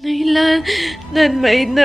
ಇಲ್ಲ ನನ್ನ ಮೈನ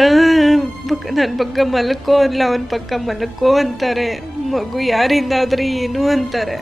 ನನ್ನ ಪಕ್ಕ ಮಲ್ಕೋ ಅಲ್ಲ ಅವನ ಪಕ್ಕ ಮಲ್ಕೋ ಅಂತಾರೆ ಮಗು ಯಾರಿಂದಾದ್ರೆ ಏನು ಅಂತಾರೆ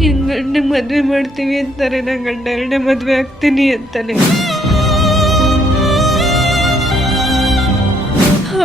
ಹಿಂಗಂಡೆ ಗಂಡ ಮದುವೆ ಮಾಡ್ತೀವಿ ಅಂತಾರೆ ನನ್ನ ಗಂಡ ಎರಡನೇ ಮದುವೆ ಆಗ್ತೀನಿ ಅಂತಾನೆ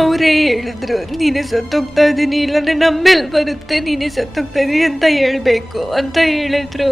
ಅವರೇ ಹೇಳಿದ್ರು, ನೀನೇ ಸತ್ತೋಗ್ತಾ ಇದ್ದೀನಿ, ಇಲ್ಲಾಂದ್ರೆ ನಮ್ಮ ಮೇಲೆ ಬರುತ್ತೆ, ನೀನೇ ಸತ್ತೋಗ್ತಾ ಇದೀನಿ ಅಂತ ಹೇಳಬೇಕು, ಅಂತ ಹೇಳಿದ್ರು.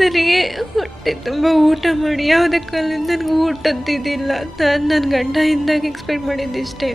ನನಗೆ ಹೊಟ್ಟೆ ತುಂಬ ಊಟ ಮಾಡಿ ಯಾವುದೇ ಕಾಲದಿಂದ ನನಗೆ ಊಟ ನಾನು ನನ್ನ ಗಂಡ ಇಂದಾಗ ಎಕ್ಸ್ಪೆಕ್ಟ್ ಮಾಡಿದ್ದಿಷ್ಟೇ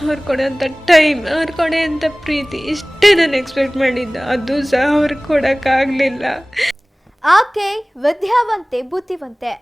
ಅವ್ರು ಕೊಡೋಂಥ ಟೈಮ್ ಅವ್ರು ಕೊಡೋಂಥ ಪ್ರೀತಿ, ಇಷ್ಟೇ ನಾನು ಎಕ್ಸ್ಪೆಕ್ಟ್ ಮಾಡಿದ್ದ. ಅದು ಸಹ ಅವ್ರಿಗೆ ಕೊಡೋಕ್ಕಾಗಲಿಲ್ಲ. ಆಕೆ ವಿದ್ಯಾವಂತೆ, ಬುದ್ಧಿವಂತೆ.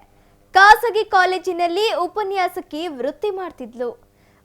ಖಾಸಗಿ ಕಾಲೇಜಿನಲ್ಲಿ ಉಪನ್ಯಾಸಕಿ ವೃತ್ತಿ ಮಾಡ್ತಿದ್ಲು.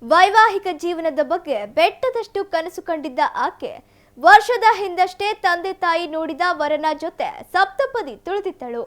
ವೈವಾಹಿಕ ಜೀವನದ ಬಗ್ಗೆ ಬೆಟ್ಟದಷ್ಟು ಕನಸು ಕಂಡಿದ್ದ ಆಕೆ ವರ್ಷದ ಹಿಂದಷ್ಟೇ ತಂದೆ ತಾಯಿ ನೋಡಿದ ವರನ ಜೊತೆ ಸಪ್ತಪದಿ ತುಳಿದಿದ್ದಳು.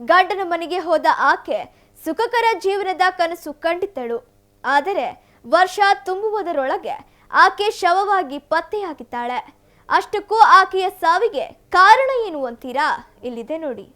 ಗಂಡನ ಮನೆಗೆ ಹೋದ ಆಕೆ ಸುಖಕರ ಜೀವನದ ಕನಸು ಕಂಡಿದ್ದಳು. ಆದರೆ ವರ್ಷ ತುಂಬುವುದರೊಳಗೆ ಆಕೆ ಶವವಾಗಿ ಪತ್ತೆಯಾಗಿದ್ದಾಳೆ. ಅಷ್ಟಕ್ಕೂ ಆಕೆಯ ಸಾವಿಗೆ ಕಾರಣ ಏನು ಅಂತೀರಾ? ಇಲ್ಲಿದೆ ನೋಡಿ.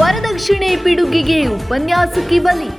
ವರದಕ್ಷಿಣೆ ಪಿಡುಗಿಗೆ ಉಪನ್ಯಾಸಕಿ ಬಲಿ.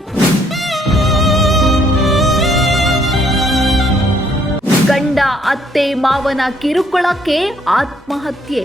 ಗಂಡ ಅತ್ತೆ ಮಾವನ ಕಿರುಕುಳಕ್ಕೆ ಆತ್ಮಹತ್ಯೆ.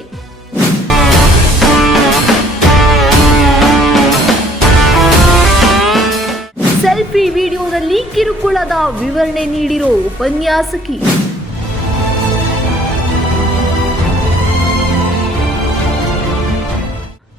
ಕಿರುಕುಳದ ವಿವರಣೆ ನೀಡಿರೋ ಉಪನ್ಯಾಸಕಿ.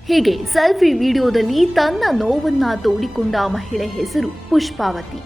ಹೀಗೆ ಸೆಲ್ಫಿ ವಿಡಿಯೋದಲ್ಲಿ ತನ್ನ ನೋವನ್ನ ತೋಡಿಕೊಂಡ ಮಹಿಳೆ ಹೆಸರು ಪುಷ್ಪಾವತಿ.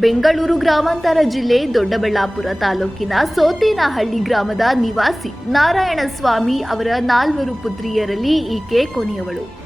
ಬೆಂಗಳೂರು ಗ್ರಾಮಾಂತರ ಜಿಲ್ಲೆ ದೊಡ್ಡಬಳ್ಳಾಪುರ ತಾಲೂಕಿನ ಸೋತೇನಹಳ್ಳಿ ಗ್ರಾಮದ ನಿವಾಸಿ ನಾರಾಯಣಸ್ವಾಮಿ ಅವರ ನಾಲ್ವರು ಪುತ್ರಿಯರಲ್ಲಿ ಈಕೆ ಕೊನೆಯವಳು.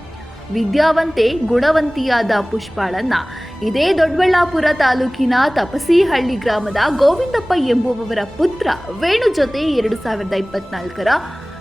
ವಿದ್ಯಾವಂತೆ ಗುಣವಂತಿಯಾದ ಪುಷ್ಪಾಳನ್ನ ಇದೇ ದೊಡ್ಡಬಳ್ಳಾಪುರ ತಾಲೂಕಿನ ತಪಸಿಹಳ್ಳಿ ಗ್ರಾಮದ ಗೋವಿಂದಪ್ಪ ಎಂಬುವವರ ಪುತ್ರ ವೇಣು ಜೊತೆ ಎರಡು ಸಾವಿರದ ಇಪ್ಪತ್ನಾಲ್ಕರ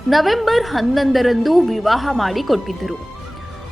ನವೆಂಬರ್ ಹನ್ನೊಂದರಂದು ವಿವಾಹ ಮಾಡಿಕೊಟ್ಟಿದ್ದರು.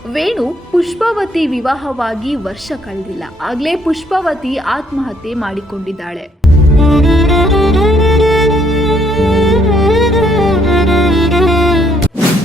ವೇಣು ಪುಷ್ಪಾವತಿ ವಿವಾಹವಾಗಿ ವರ್ಷ ಕಳೆದಿಲ್ಲ. ಆಗ್ಲೇ ಪುಷ್ಪಾವತಿ ಆತ್ಮಹತ್ಯೆ ಮಾಡಿಕೊಂಡಿದ್ದಾಳೆ.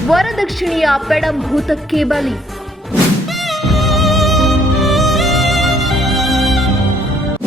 ವರದಕ್ಷಿಣೆಯ ಪೆಡಂಭೂತಕ್ಕೆ ಬಲಿ.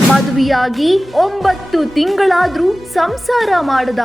ಮದುವೆಯಾಗಿ ಒಂಬತ್ತು ತಿಂಗಳಾದ್ರೂ ಸಂಸಾರ ಮಾಡದ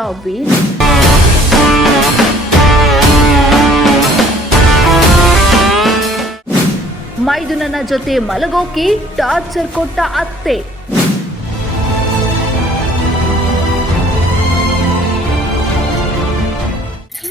ಮೈದುನನ ಜೊತೆ ಮಲಗೋಕೆ ಟಾರ್ಚರ್ ಕೊಟ್ಟ ಅತ್ತೆ.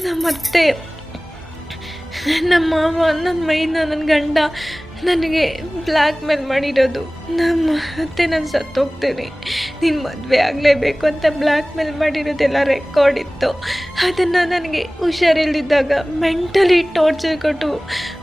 ನಮ್ಮತ್ತೆ ನಮ್ಮ ಮಾವ ನನ್ನ ಮೈನ ನನ್ನ ಗಂಡ ನನಗೆ ಬ್ಲ್ಯಾಕ್ ಮೇಲ್ ಮಾಡಿರೋದು. ನಮ್ಮ ಅತ್ತೆ ನಾನು ಸತ್ತೋಗ್ತೇನೆ. ನೀನು ಮದುವೆ ಆಗಲೇಬೇಕು ಅಂತ ಬ್ಲ್ಯಾಕ್ ಮೇಲ್ ಮಾಡಿರೋದೆಲ್ಲ ರೆಕಾರ್ಡ್ ಇತ್ತು. ಅದನ್ನು ನನಗೆ ಹುಷಾರಿಲ್ಲಿದ್ದಾಗ ಮೆಂಟಲಿ ಟಾರ್ಚರ್ ಕೊಟ್ಟು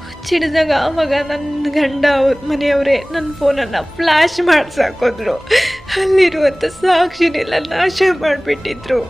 ಹುಚ್ಚಿಡಿದಾಗ ಆವಾಗ ನನ್ನ ಗಂಡ ಅವ್ರ ಮನೆಯವರೇ ನನ್ನ ಫೋನನ್ನು ಫ್ಲ್ಯಾಶ್ ಮಾಡಿಸಾಕೋದ್ರು ಅಲ್ಲಿರುವಂಥ ಸಾಕ್ಷಿನೆಲ್ಲ ನಾಶ ಮಾಡಿಬಿಟ್ಟಿದ್ರು.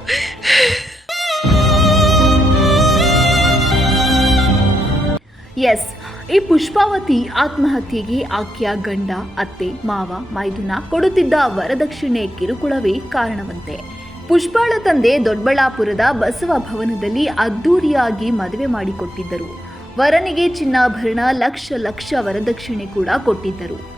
ಎಸ್ ಈ ಪುಷ್ಪಾವತಿ ಆತ್ಮಹತ್ಯೆಗೆ ಆಕೆಯ ಗಂಡ, ಅತ್ತೆ, ಮಾವ, ಮೈದುನ ಕೊಡುತ್ತಿದ್ದ ವರದಕ್ಷಿಣೆ ಕಿರುಕುಳವೇ ಕಾರಣವಂತೆ. ಪುಷ್ಪಾಳ ತಂದೆ ದೊಡ್ಡಬಳ್ಳಾಪುರದ ಬಸವ ಭವನದಲ್ಲಿ ಅದ್ದೂರಿಯಾಗಿ ಮದುವೆ ಮಾಡಿಕೊಟ್ಟಿದ್ದರು. ವರನಿಗೆ ಚಿನ್ನಾಭರಣ, ಲಕ್ಷ ಲಕ್ಷ ವರದಕ್ಷಿಣೆ ಕೂಡ ಕೊಟ್ಟಿದ್ದರು.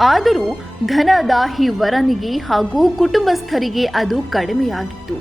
ಆದರೂ ಘನದಾಹಿ ವರನಿಗೆ ಹಾಗೂ ಕುಟುಂಬಸ್ಥರಿಗೆ ಅದು ಕಡಿಮೆಯಾಗಿತ್ತು.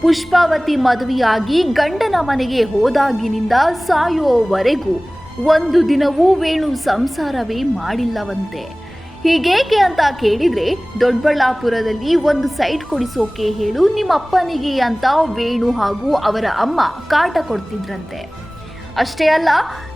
ಪುಷ್ಪಾವತಿ ಮದುವೆಯಾಗಿ ಗಂಡನ ಮನೆಗೆ ಹೋದಾಗಿನಿಂದ ಸಾಯುವವರೆಗೂ ಒಂದು ದಿನವೂ ವೇಣು ಸಂಸಾರವೇ ಮಾಡಿಲ್ಲವಂತೆ. ಹೀಗೇಕೆ ಅಂತ ಕೇಳಿದ್ರೆ ದೊಡ್ಡಬಳ್ಳಾಪುರದಲ್ಲಿ ಒಂದು ಸೈಟ್ ಕೊಡಿಸೋಕೆ ಹೇಳು ನಿಮ್ಮ ಅಪ್ಪನಿಗೆ ಅಂತ ವೇಣು ಹಾಗೂ ಅವರ ಅಮ್ಮ ಕಾಟ ಕೊಡ್ತಿದ್ರಂತೆ. ಅಷ್ಟೇ ಅಲ್ಲ,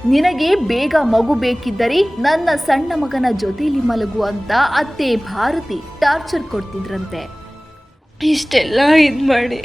ನಿನಗೆ ಬೇಗ ಮಗು ಬೇಕಿದ್ದರೆ ನನ್ನ ಸಣ್ಣ ಮಗನ ಜೊತೆಯಲ್ಲಿ ಮಲಗು ಅಂತ ಅತ್ತೆ ಭಾರತಿ ಟಾರ್ಚರ್ ಕೊಡ್ತಿದ್ರಂತೆ. ಇಷ್ಟೆಲ್ಲ ಇದು ಮಾಡಿ.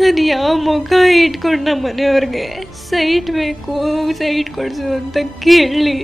ನಾನು ಯಾವ ಮುಖ ಇಟ್ಕೊಂಡು ನಮ್ಮ ಮನೆಯವ್ರಿಗೆ ಸೈಟ್ ಬೇಕು, ಸೈಟ್ ಕೊಡಿಸು ಅಂತ ಕೇಳಿ.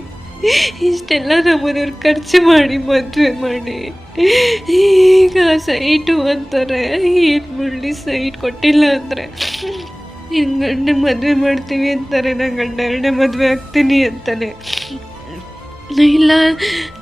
ಇಷ್ಟೆಲ್ಲ ನಮ್ಮ ಮನೆಯವ್ರು ಖರ್ಚು ಮಾಡಿ, ಮದುವೆ ಮಾಡಿ. ಈಗ ಸೈಟು ಅಂತಾರೆ, ಏನು ಮಾಡಲಿ ಸೈಟ್ ಕೊಟ್ಟಿಲ್ಲ ಅಂದರೆ. ನಿನ್ನ ಗಂಡ ಮದುವೆ ಮಾಡ್ತೀವಿ ಅಂತಾರೆ, ನಾನು ಗಂಡ ಎರಡನೇ ಮದುವೆ ಆಗ್ತೀನಿ ಅಂತಾನೆ. ಇಲ್ಲ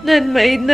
ನನ್ನ ಮೈನ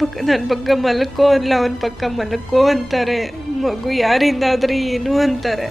ಪಕ್ಕ ನನ್ನ ಪಕ್ಕ ಮಲಕೋ ಅಲ್ಲ, ಅವನ ಪಕ್ಕ ಮಲಕೋ ಅಂತಾರೆ. ಮಗು ಯಾರಿಂದಾದ್ರೆ ಏನು ಅಂತಾರೆ.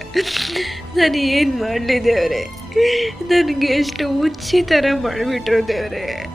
ನಾನು ಏನು ಮಾಡಲಿ ದೇವ್ರೆ? ನನಗೆ ಎಷ್ಟು ಹುಚ್ಚಿ ಥರ ಮಾಡಿಬಿಟ್ರು ದೇವ್ರೆ.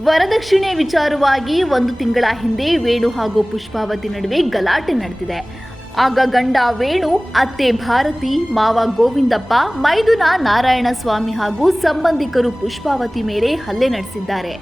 ವರದಕ್ಷಿಣೆ ವಿಚಾರವಾಗಿ ಒಂದು ತಿಂಗಳ ಹಿಂದೆ ವೇಣು ಹಾಗೂ ಪುಷ್ಪಾವತಿ ನಡುವೆ ಗಲಾಟೆ ನಡೆದಿದೆ. ಆಗ ಗಂಡ ವೇಣು, ಅತ್ತೆ ಭಾರತಿ, ಮಾವ ಗೋವಿಂದಪ್ಪ, ಮೈದುನ ನಾರಾಯಣ ಸ್ವಾಮಿ ಹಾಗೂ ಸಂಬಂಧಿಕರು ಪುಷ್ಪಾವತಿ ಮೇಲೆ ಹಲ್ಲೆ ನಡೆಸಿದ್ದಾರೆ.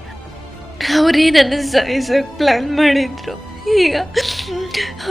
ಅವರೇ ನನ್ನ ಸಾಯಿಸೋಕೆ ಪ್ಲ್ಯಾನ್ ಮಾಡಿದ್ರು. ಈಗ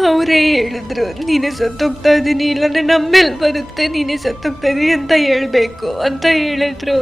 ಅವರೇ ಹೇಳಿದ್ರು, ನೀನೇ ಸತ್ತೋಗ್ತಾ ಇದ್ದೀನಿ, ಇಲ್ಲಾಂದ್ರೆ ನಮ್ಮ ಬರುತ್ತೆ, ನೀನೇ ಸತ್ತೋಗ್ತಾ ಇದ್ದೀನಿ ಅಂತ ಹೇಳಬೇಕು ಅಂತ ಹೇಳಿದ್ರು.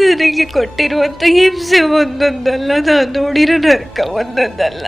ನನಗೆ ಕೊಟ್ಟಿರುವಂಥ ಹಿಂಸೆ ಒಂದೊಂದಲ್ಲ, ನಾನು ನೋಡಿರೋ ನರಕ ಒಂದೊಂದಲ್ಲ.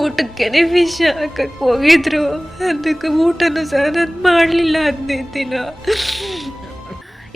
ಊಟಕ್ಕೇನೆ ವಿಷ ಹಾಕಕ್ಕೆ ಹೋಗಿದ್ರು. ಅದಕ್ಕೆ ಊಟನೂ ಸಹ ನಾನು ಮಾಡಲಿಲ್ಲ ಹದಿನೈದು ದಿನ.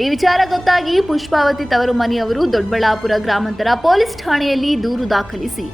ಈ ವಿಚಾರ ಗೊತ್ತಾಗಿ ಪುಷ್ಪಾವತಿ ತವರು ಮನೆಯವರು ದೊಡ್ಡಬಳ್ಳಾಪುರ ಗ್ರಾಮಾಂತರ ಪೊಲೀಸ್ ಠಾಣೆಯಲ್ಲಿ ದೂರು ದಾಖಲಿಸಿ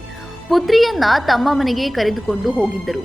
ಪುತ್ರಿಯನ್ನ ತಮ್ಮ ಮನೆಗೆ ಕರೆದುಕೊಂಡು ಹೋಗಿದ್ದರು.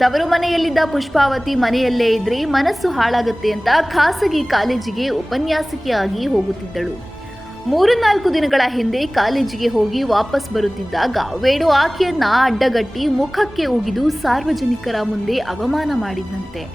ತವರು ಮನೆಯಲ್ಲಿದ್ದ ಪುಷ್ಪಾವತಿ ಮನೆಯಲ್ಲೇ ಇದ್ರೆ ಮನಸ್ಸು ಹಾಳಾಗುತ್ತೆ ಅಂತ ಖಾಸಗಿ ಕಾಲೇಜಿಗೆ ಉಪನ್ಯಾಸಕಿಯಾಗಿ ಹೋಗುತ್ತಿದ್ದಳು. ಮೂರು ನಾಲ್ಕು ದಿನಗಳ ಹಿಂದೆ ಕಾಲೇಜಿಗೆ ಹೋಗಿ ವಾಪಸ್ ಬರುತ್ತಿದ್ದಾಗ ವೇಣು ಆಕೆಯನ್ನ ಅಡ್ಡಗಟ್ಟಿ ಮುಖಕ್ಕೆ ಉಗಿದು ಸಾರ್ವಜನಿಕರ ಮುಂದೆ ಅವಮಾನ ಮಾಡಿದಂತೆ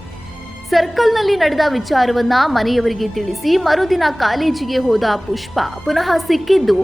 ಸರ್ಕಲ್ನಲ್ಲಿ ನಡೆದ ವಿಚಾರವನ್ನ ಮನೆಯವರಿಗೆ ತಿಳಿಸಿ ಮರುದಿನ ಕಾಲೇಜಿಗೆ ಹೋದ ಪುಷ್ಪ ಪುನಃ ಸಿಕ್ಕಿದ್ದು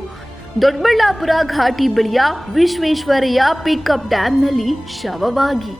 ದೊಡ್ಡಬಳ್ಳಾಪುರ ಘಾಟಿ ಬಳಿಯ ವಿಶ್ವೇಶ್ವರಯ್ಯ ಪಿಕಪ್ ಡ್ಯಾಮ್ನಲ್ಲಿ ಶವವಾಗಿ.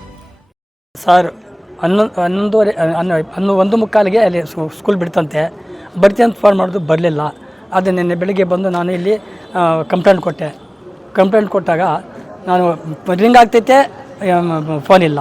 ಸರ್ ಹನ್ನೊಂದು ಹನ್ನೊಂದುವರೆ ಹನ್ನೊಂದು ಹನ್ನೊ, ಒಂದು ಮುಕ್ಕಾಲಿಗೆ ಅಲ್ಲಿ ಸ್ಕೂ- ಸ್ಕೂಲ್ ಬಿಡ್ತಂತೆ. ಬರ್ತೀನಿ ಅಂತ ಫೋನ್ ಮಾಡೋದು ಬರಲಿಲ್ಲ. ಅದು ನಿನ್ನೆ ಬೆಳಿಗ್ಗೆ ಬಂದು ನಾನು ಇಲ್ಲಿ ಕಂಪ್ಲೇಂಟ್ ಕೊಟ್ಟೆ. ಕಂಪ್ಲೇಂಟ್ ಕೊಟ್ಟಾಗ ನಾನು ರಿಂಗ್ ಆಗ್ತೈತೆ? ಫೋನ್ ಇಲ್ಲ.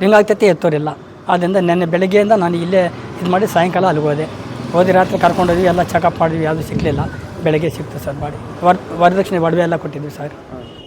ರಿಂಗ್ ಆಗ್ತೈತೆ? ಎತ್ತೋರಿಲ್ಲ. ಆದ್ದರಿಂದ ನಿನ್ನೆ ಬೆಳಗ್ಗೆಯಿಂದ ನಾನು ಇಲ್ಲೇ ಇದು ಮಾಡಿ ಸಾಯಂಕಾಲ ಅಲ್ಲಿಗೆ ಹೋದೆ. ಹೋದಿ ರಾತ್ರಿ ಕರ್ಕೊಂಡೋದ್ವಿ ಎಲ್ಲ ಚೆಕಪ್ ಮಾಡಿದ್ವಿ ಯಾವುದು ಸಿಗಲಿಲ್ಲ. ಬೆಳಗ್ಗೆ ಸಿಕ್ತು ಸರ್ ಮಾಡಿ ವರ್ ವರದಕ್ಷಿಣೆ ಒಡವೆ ಎಲ್ಲ ಕೊಟ್ಟಿದ್ವಿ ಸರ್.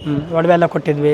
ಹ್ಞೂ ಒಡವೆ ಎಲ್ಲ ಕೊಟ್ಟಿದ್ವಿ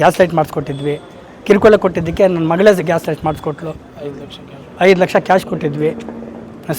ಗ್ಯಾಸ್ ಲೈಟ್ ಮಾಡಿಸ್ಕೊಟ್ಟಿದ್ವಿ. ಕಿರುಕುಳ ಕೊಟ್ಟಿದ್ದಕ್ಕೆ ನನ್ನ ಮಗಳೇ ಗ್ಯಾಸ್ ಲೈಟ್ ಮಾಡಿಸ್ಕೊಟ್ಲು. ಐದು ಲಕ್ಷ ಕ್ಯಾಶ್ ಕೊಟ್ಟಿದ್ವಿ.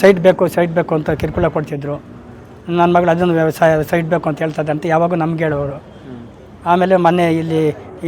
ಸೈಟ್ ಬೇಕು ಸೈಟ್ ಬೇಕು ಅಂತ ಕಿರುಕುಳ ಕೊಡ್ತಿದ್ರು. ನನ್ನ ಮಗಳು ಅದನ್ನು ವ್ಯವಸಾಯ ಸೈಟ್ ಬೇಕು ಅಂತ ಹೇಳ್ತದೆ ಅಂತ ಯಾವಾಗೂ ನಮ್ಗೆ ಹೇಳೋರು ಆಮೇಲೆ ಮೊನ್ನೆ ಇಲ್ಲಿ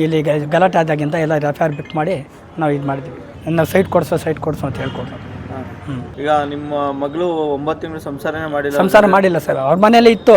ಇಲ್ಲಿ ಗಲಾಟೆ ಆದಾಗಿಂದ ಎಲ್ಲ ಎಫ್ ಐ ಬಿಟ್ ಮಾಡಿ ನಾವು ಇದು ಮಾಡಿದ್ವಿ. ನಾವು ಸೈಟ್ ಕೊಡಿಸೋ ಸೈಟ್ ಕೊಡಿಸೋ ಅಂತ ಹೇಳ್ಕೊಡ್ರು ಹ್ಞೂ ಈಗ ನಿಮ್ಮ ಮಗಳು ಒಂಬತ್ತು ತಿಂಗಳು ಸಂಸಾರನೇ ಮಾಡಿಲ್ಲ ಸಂಸಾರ ಮಾಡಿಲ್ಲ ಸರ್. ಅವ್ರ ಮನೇಲಿ ಇತ್ತು.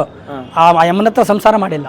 ಆ ಹತ್ರ ಸಂಸಾರ ಮಾಡಿಲ್ಲ.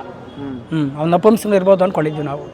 ಹ್ಞೂ ಅವ್ನ ನಪುಂಸಕ ಇರ್ಬೋದು ಅಂದ್ಕೊಂಡಿದ್ವಿ ನಾವು.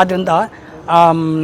ಆದ್ದರಿಂದ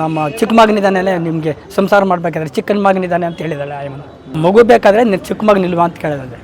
ನಮ್ಮ ಚಿಕ್ಕ ಮಗನಿದ್ದಾನೆ ನಿಮಗೆ ಸಂಸಾರ ಮಾಡಬೇಕಾದ್ರೆ ಚಿಕ್ಕನ ಮಗನಿದ್ದಾನೆ ಅಂತ ಹೇಳಿದಾಳೆ ಆ ಯಮ್ಮನ ಮಗು ಬೇಕಾದರೆ ಚಿಕ್ಕ ಮಗನಿಲ್ವಾ ಅಂತ ಕೇಳಿದಾಳೆ.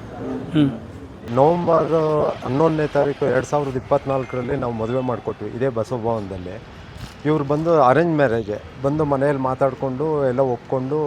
ಹ್ಞೂ ನವಂಬರ್ ಹನ್ನೊಂದನೇ ತಾರೀಕು ಎರಡು ಸಾವಿರದ ಇಪ್ಪತ್ತ್ನಾಲ್ಕರಲ್ಲಿ ನಾವು ಮದುವೆ ಮಾಡಿಕೊಟ್ವಿ, ಇದೇ ಬಸವಭವನದಲ್ಲಿ. ಇವ್ರು ಬಂದು ಅರೇಂಜ್ ಮ್ಯಾರೇಜೆ ಬಂದು ಮನೆಯಲ್ಲಿ ಮಾತಾಡಿಕೊಂಡು ಎಲ್ಲ ಒಪ್ಕೊಂಡು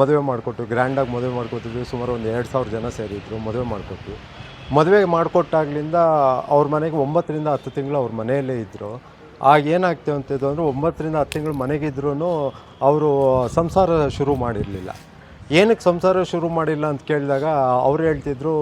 ಮದುವೆ ಮಾಡಿಕೊಟ್ವಿ ಗ್ರ್ಯಾಂಡಾಗಿ ಮದುವೆ ಮಾಡಿಕೊಟ್ಟಿದ್ವಿ ಸುಮಾರು ಒಂದು ಎರಡು ಸಾವಿರ ಜನ ಸೇರಿದ್ರು, ಮದುವೆ ಮಾಡಿಕೊಟ್ವಿ. ಮದುವೆ ಮಾಡಿಕೊಟ್ಟಾಗ್ಲಿಂದ ಅವ್ರ ಮನೆಗೆ ಒಂಬತ್ತರಿಂದ ಹತ್ತು ತಿಂಗಳು ಅವ್ರ ಮನೆಯಲ್ಲೇ ಇದ್ದರು ಆಗ ಏನಾಗ್ತೇವೆ ಅಂತಿದ್ದು ಅಂದರೆ ಒಂಬತ್ತರಿಂದ ಹತ್ತು ತಿಂಗಳು ಮನೆಗಿದ್ರೂ ಅವರು ಸಂಸಾರ ಶುರು ಮಾಡಿರಲಿಲ್ಲ. ಏನಕ್ಕೆ ಸಂಸಾರ ಶುರು ಮಾಡಿಲ್ಲ ಅಂತ ಕೇಳಿದಾಗ, ಅವ್ರು ಹೇಳ್ತಿದ್ರು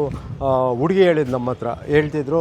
ಹುಡುಗಿ ಹೇಳಿದ್ದು ನಮ್ಮ ಹತ್ರ. ಹೇಳ್ತಿದ್ರು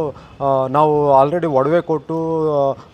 ನಾವು ಆಲ್ರೆಡಿ ಒಡವೆ ಕೊಟ್ಟು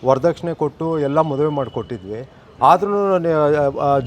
ವರದಕ್ಷಿಣೆ ಕೊಟ್ಟು ಎಲ್ಲ ಮದುವೆ ಮಾಡಿಕೊಟ್ಟಿದ್ವಿ. ಆದ್ರೂ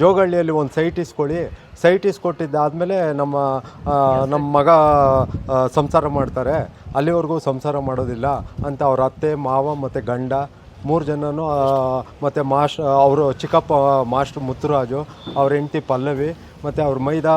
ಜೋಗಳ್ಳಿಯಲ್ಲಿ ಒಂದು ಸೈಟ್ ಇಸ್ಕೊಳ್ಳಿ. ಸೈಟ್ ಇಸ್ಕೊಟ್ಟಿದ್ದಾದಮೇಲೆ ನಮ್ಮ ನಮ್ಮ ಮಗ ಸಂಸಾರ ಮಾಡ್ತಾರೆ. ಅಲ್ಲಿವರೆಗೂ ಸಂಸಾರ ಮಾಡೋದಿಲ್ಲ ಅಂತ ಅವ್ರ ಅತ್ತೆ, ಮಾವ ಮತ್ತು ಗಂಡ ಮೂರು ಜನನೂ ಮತ್ತು ಮಾಸ್ಟ್ ಅವರು ಚಿಕ್ಕಪ್ಪ ಮಾಸ್ಟ್ರ್ ಮುತ್ತುರಾಜು, ಅವ್ರ ಹೆಂಡತಿ ಪಲ್ಲವಿ ಮತ್ತು ಅವ್ರ ಮೈದಾ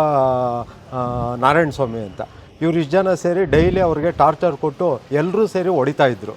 ನಾರಾಯಣ ಸ್ವಾಮಿ ಅಂತ. ಇವ್ರು ಇಷ್ಟು ಜನ ಸೇರಿ ಡೈಲಿ ಅವ್ರಿಗೆ ಟಾರ್ಚರ್ ಕೊಟ್ಟು ಎಲ್ಲರೂ ಸೇರಿ ಹೊಡಿತಾ ಇದ್ರು.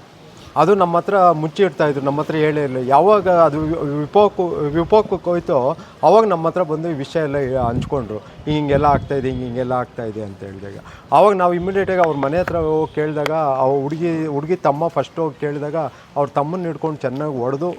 ಅದು ನಮ್ಮ ಹತ್ರ ಮುಚ್ಚಿ ಇದ್ರು, ನಮ್ಮ ಹತ್ರ ಹೇಳೇ ಇರಲಿಲ್ಲ ಯಾವಾಗ ಅದು ವಿಪೋಕ್ ವಿಪೋಕ್ ಹೋಯ್ತೋ ಅವಾಗ ನಮ್ಮ ಹತ್ರ ಬಂದು ವಿಷಯ ಎಲ್ಲ ಹಂಚ್ಕೊಂಡ್ರು. ಹಿಂಗೆಲ್ಲ ಆಗ್ತಾಯಿದೆ ಹಿಂಗೆ ಹಿಂಗೆಲ್ಲ ಆಗ್ತಾಯಿದೆ ಅಂತ ಹೇಳಿದಾಗ. ಆವಾಗ ನಾವು ಇಮಿಡಿಯೇಟಾಗಿ ಅವ್ರ ಮನೆ ಹತ್ರ ಹೋಗಿ ಕೇಳಿದಾಗ ಅವ ಹುಡುಗಿ ಹುಡುಗಿ ತಮ್ಮ ಫಸ್ಟ್ ಹೋಗಿ ಕೇಳಿದಾಗ ಅವ್ರ ತಮ್ಮನ್ನ ಹಿಡ್ಕೊಂಡು ಚೆನ್ನಾಗಿ ಹೊಡೆದು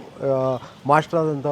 ಮಾಸ್ಟರ್ ಆದಂಥ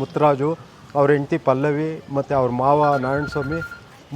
ಮುತ್ತರಾಜು ಅವ್ರ ಹೆಂಡತಿ ಪಲ್ಲವಿ ಮತ್ತು ಅವ್ರ ಮಾವ ನಾರಾಯಣ ಸ್ವಾಮಿ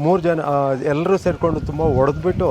ಮೂರು ಜನ ಎಲ್ಲರೂ ಸೇರಿಕೊಂಡು ತುಂಬ ಹೊಡೆದ್ಬಿಟ್ಟು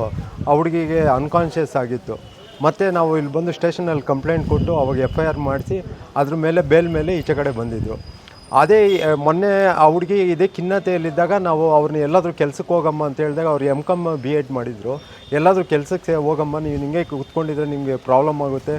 ಆ ಹುಡುಗಿಗೆ ಅನ್ಕಾನ್ಷಿಯಸ್ ಆಗಿತ್ತು. ಮತ್ತು ನಾವು ಇಲ್ಲಿ ಬಂದು ಸ್ಟೇಷನಲ್ಲಿ ಕಂಪ್ಲೇಂಟ್ ಕೊಟ್ಟು ಅವಾಗ ಎಫ್ ಐ ಆರ್ ಮಾಡಿಸಿ ಅದ್ರ ಮೇಲೆ ಬೇಲ್ ಮೇಲೆ ಈಚೆ ಕಡೆ ಬಂದಿದ್ದು ಅದೇ ಮೊನ್ನೆ ಆ ಹುಡುಗಿ ಇದೇ ಖಿನ್ನತೆಯಲ್ಲಿದ್ದಾಗ ನಾವು ಅವ್ರನ್ನ ಎಲ್ಲಾದರೂ ಕೆಲಸಕ್ಕೆ ಹೋಗಮ್ಮ ಅಂತ ಹೇಳಿದಾಗ ಅವ್ರು ಎಂ ಕಮ್ ಬಿ ಎಡ್ ಮಾಡಿದರು. ಎಲ್ಲಾದರೂ ಕೆಲಸಕ್ಕೆ ಹೋಗಮ್ಮ, ನೀವು ಹಿಂಗೆ ಕೂತ್ಕೊಂಡಿದ್ರೆ ನಿಮಗೆ ಪ್ರಾಬ್ಲಮ್ ಆಗುತ್ತೆ.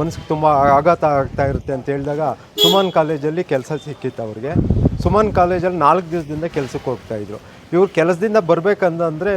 ಮನಸ್ಸಿಗೆ ತುಂಬ ಆಘಾತ ಆಗ್ತಾ ಇರುತ್ತೆ ಅಂತ ಹೇಳಿದಾಗ ಸುಮನ್ ಕಾಲೇಜಲ್ಲಿ ಕೆಲಸ ಸಿಕ್ಕಿತ್ತು ಅವ್ರಿಗೆ. ಸುಮನ್ ಕಾಲೇಜಲ್ಲಿ ನಾಲ್ಕು ದಿವಸದಿಂದ ಕೆಲಸಕ್ಕೆ ಹೋಗ್ತಾಯಿದ್ರು ಇವ್ರು ಕೆಲಸದಿಂದ ಬರಬೇಕಂತಂದರೆ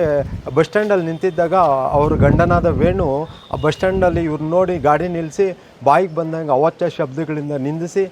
ಬಸ್ ಸ್ಟ್ಯಾಂಡಲ್ಲಿ ನಿಂತಿದ್ದಾಗ ಅವ್ರ ಗಂಡನಾದ ವೇಣು ಆ ಬಸ್ ಸ್ಟ್ಯಾಂಡಲ್ಲಿ ಇವ್ರು ನೋಡಿ ಗಾಡಿ ನಿಲ್ಲಿಸಿ, ಬಾಯಿಗೆ ಬಂದಂಗೆ ಅವಾಚ್ಯ ಶಬ್ದಗಳಿಂದ ನಿಂದಿಸಿ,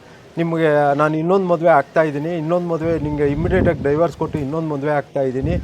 ನಿಮಗೆ ನಾನು ಇನ್ನೊಂದು ಮದುವೆ ಆಗ್ತಾ ಇದ್ದೀನಿ, ಇನ್ನೊಂದು ಮದುವೆ ನಿಮಗೆ ಇಮ್ಮಿಡಿಯೇಟಾಗಿ ಡೈವರ್ಸ್ ಕೊಟ್ಟು ಇನ್ನೊಂದು ಮದುವೆ ಆಗ್ತಾ ಇದ್ದೀನಿ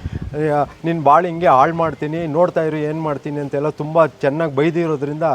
ನಿನ್ನ ಭಾಳ ಹಿಂಗೆ ಹಾಳು ಮಾಡ್ತೀನಿ, ನೋಡ್ತಾ ಇರು ಏನು ಮಾಡ್ತೀನಿ ಅಂತೆಲ್ಲ ತುಂಬ ಚೆನ್ನಾಗಿ ಬೈದಿರೋದ್ರಿಂದ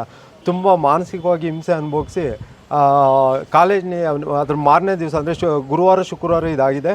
ತುಂಬ ಮಾನಸಿಕವಾಗಿ ಹಿಂಸೆ ಅನುಭವಿಸಿ ಕಾಲೇಜ್ನೇ ಅದ್ರ ಮಾರನೇ ದಿವಸ ಅಂದರೆ ಶು ಗುರುವಾರ, ಶುಕ್ರವಾರ ಇದಾಗಿದೆ.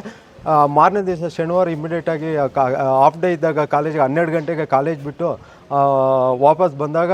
ಮಾರನೇ ದಿವಸ ಶನಿವಾರ ಇಮಿಡಿಯೇಟಾಗಿ ಹಾಫ್ ಡೇ ಇದ್ದಾಗ ಕಾಲೇಜಿಗೆ ಹನ್ನೆರಡು ಗಂಟೆಗೆ ಕಾಲೇಜ್ ಬಿಟ್ಟು ವಾಪಸ್ ಬಂದಾಗ,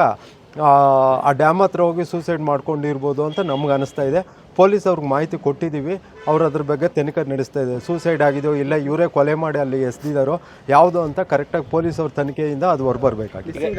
ಆ ಡ್ಯಾಮ್ ಹತ್ರ ಹೋಗಿ ಸೂಸೈಡ್ ಮಾಡ್ಕೊಂಡಿರ್ಬೋದು ಅಂತ ನಮ್ಗೆ ಅನಿಸ್ತಾ ಇದೆ. ಪೊಲೀಸ್ ಅವ್ರಿಗೆ ಮಾಹಿತಿ ಕೊಟ್ಟಿದ್ದೀವಿ. ಅವ್ರು ಅದ್ರ ಬಗ್ಗೆ ತನಿಖೆ ನಡೆಸ್ತಾ ಇದ್ದಾರೆ. ಸೂಸೈಡ್ ಆಗಿದೆಯೋ ಇಲ್ಲ ಇವರೇ ಕೊಲೆ ಮಾಡಿ ಅಲ್ಲಿ ಎಸ್ದಿದಾರೋ ಯಾವುದು ಅಂತ ಕರೆಕ್ಟಾಗಿ ಪೊಲೀಸ್ ಅವ್ರ ತನಿಖೆಯಿಂದ ಅದು ಹೊರಬರಬೇಕಾಗಿದೆ.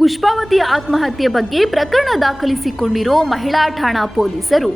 ಪುಷ್ಪಾವತಿ ಆತ್ಮಹತ್ಯೆ ಬಗ್ಗೆ ಪ್ರಕರಣ ದಾಖಲಿಸಿಕೊಂಡಿರೋ ಮಹಿಳಾ ಠಾಣಾ ಪೊಲೀಸರು.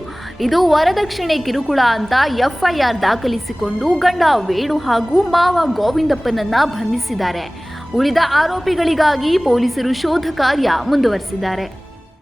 ಇದು ವರದಕ್ಷಿಣೆ ಕಿರುಕುಳ ಅಂತ ಎಫ್ಐಆರ್ ದಾಖಲಿಸಿಕೊಂಡು ಗಂಡ ವೇಣು ಹಾಗೂ ಮಾವ ಗೋವಿಂದಪ್ಪನನ್ನ ಬಂಧಿಸಿದ್ದಾರೆ. ಉಳಿದ ಆರೋಪಿಗಳಿಗಾಗಿ ಪೊಲೀಸರು ಶೋಧ ಕಾರ್ಯ ಮುಂದುವರೆಸಿದ್ದಾರೆ.